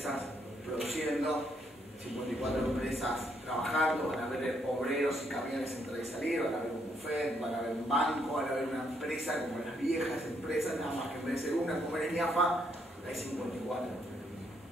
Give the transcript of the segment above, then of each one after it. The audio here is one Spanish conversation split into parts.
empresas produciendo, 54 empresas trabajando, van a haber obreros y camiones entrar y salir, van a haber un buffet, van a haber un banco, van a haber una empresa como las viejas empresas, nada más que en vez de una como en IAFA, hay 54.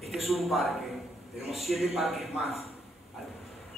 Este es un parque, tenemos 7 parques más.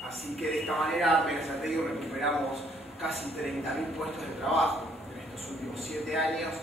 Así que de esta manera, apenas digo, recuperamos casi 30.000 puestos de trabajo en estos últimos 7 años.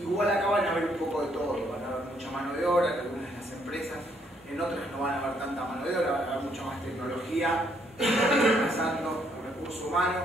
Igual acá van a haber un poco de todo, van a haber mucha mano de obra en algunas de las empresas, en otras no van a haber tanta mano de obra, van a haber mucha más tecnología, pasando recurso humano,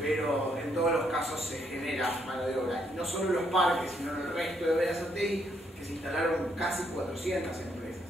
pero en todos los casos se genera mano de obra. No solo en los parques, sino en el resto de Verazategui, que se instalaron casi 400 empresas,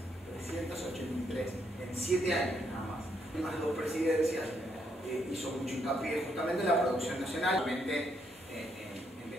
383, en 7 años nada más. Más dos presidencias eh, hizo mucho hincapié justamente en la producción nacional, solamente en, en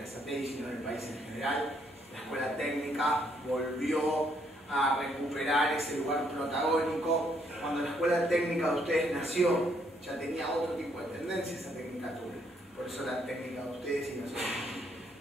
Verazategui, sino en el país en general. La escuela técnica volvió a recuperar ese lugar protagónico. Cuando la escuela técnica de ustedes nació, ya tenía otro tipo de tendencia esa tecnicatura. Por eso la técnica de ustedes y nosotros,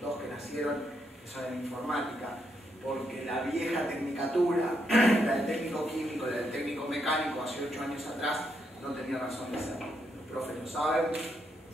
dos que nacieron, que son en informática, porque la vieja tecnicatura, la del técnico químico, la del técnico mecánico, hace ocho años atrás, no tenía razón de ser. Los profes lo saben,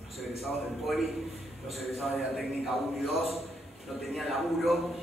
los egresados del POLI, los egresados de la técnica 1 y 2, no tenían laburo,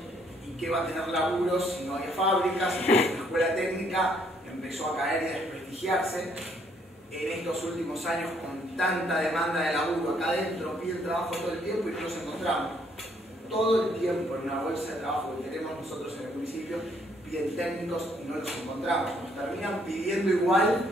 ¿Y qué va a tener laburo si no hay fábricas? la escuela técnica empezó a caer y a desprestigiarse. En estos últimos años, con tanta demanda de laburo acá adentro, piden trabajo todo el tiempo y no los encontramos. Todo el tiempo en una bolsa de trabajo que tenemos nosotros en el municipio, piden técnicos y no los encontramos. Nos terminan pidiendo igual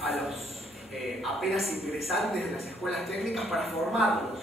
a los eh, apenas ingresantes de las escuelas técnicas para formarlos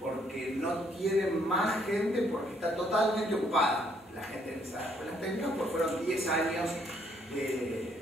porque no tienen más gente porque está totalmente ocupada la gente en esas escuelas técnicas, porque fueron 10 años de,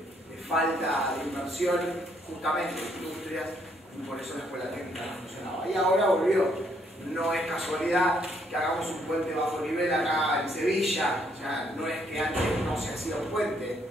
falta de inversión justamente en industrias y por eso la escuela técnica no funcionaba. Y ahora volvió. No es casualidad que hagamos un puente bajo nivel acá en Sevilla, ya no es que antes no se hacía un puente,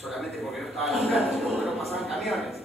solamente porque no estaban las sino porque no pasaban camiones.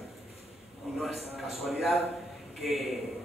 No es casualidad que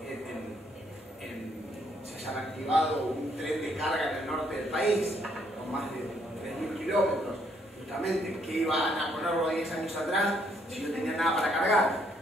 haya activado un tren de carga en el norte del país, con más de 3.000 kilómetros, justamente, que iban a ponerlo 10 años atrás si no tenían nada para cargar.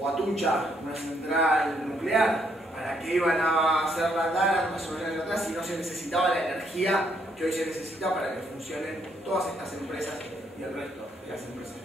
O Atucha, una central nuclear, ¿para qué iban a hacer la tara más o menos atrás si no se necesitaba la energía que hoy se necesita para que funcionen todas estas empresas y el resto de las empresas?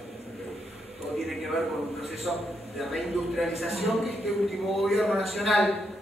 Todo tiene que ver con un proceso de reindustrialización que este último gobierno nacional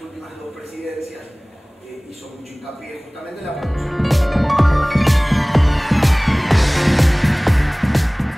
últimas dos presidencias eh, hizo mucho hincapié justamente en la producción.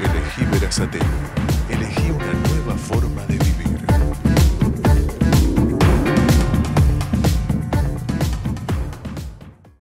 Elegí Verazate.